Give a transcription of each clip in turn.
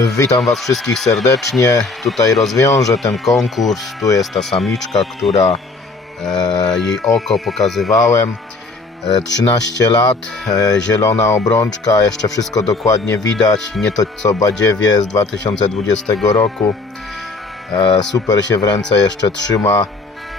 Witam Was wszystkich serdecznie. Tutaj rozwiążę ten konkurs. Tu jest ta samiczka, która e, jej oko pokazywałem. E, 13 lat, e, zielona obrączka, jeszcze wszystko dokładnie widać. Nie to co badziewie z 2020 roku. E, super się w ręce jeszcze trzyma.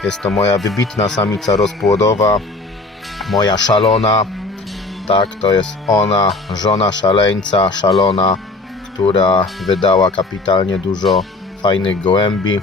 Jest to moja wybitna samica rozpłodowa, moja szalona. Tak, to jest ona, żona szaleńca, szalona która wydała kapitalnie dużo fajnych gołębi.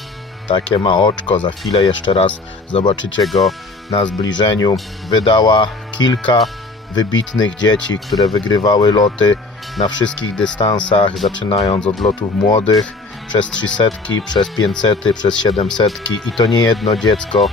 Takie ma oczko, za chwilę jeszcze raz zobaczycie go na zbliżeniu. Wydała kilka wybitnych dzieci, które wygrywały loty na wszystkich dystansach, zaczynając od lotów młodych, przez 300, przez 500, przez 700 i to nie jedno dziecko.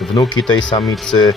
Wnuki tej samicy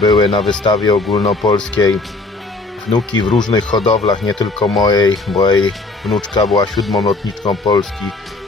były na wystawie ogólnopolskiej wnuki w różnych hodowlach, nie tylko mojej, bo jej wnuczka była siódmą lotniczką Polski,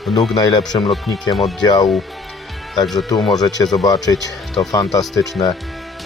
wnuk najlepszym lotnikiem oddziału. Także tu możecie zobaczyć to fantastyczne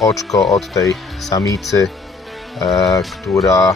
oczko od tej samicy, e, która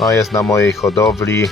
no, jest na mojej hodowli.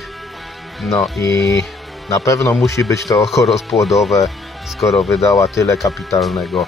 No i na pewno musi być to oko rozpłodowe, skoro wydała tyle kapitalnego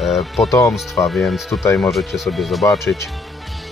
e, potomstwa, więc tutaj możecie sobie zobaczyć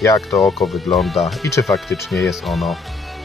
jak to oko wygląda i czy faktycznie jest ono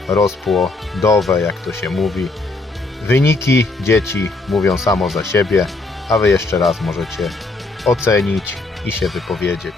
rozpłodowe, jak to się mówi. Wyniki dzieci mówią samo za siebie, a wy jeszcze raz możecie ocenić i się wypowiedzieć.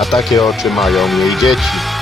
A takie oczy mają jej dzieci.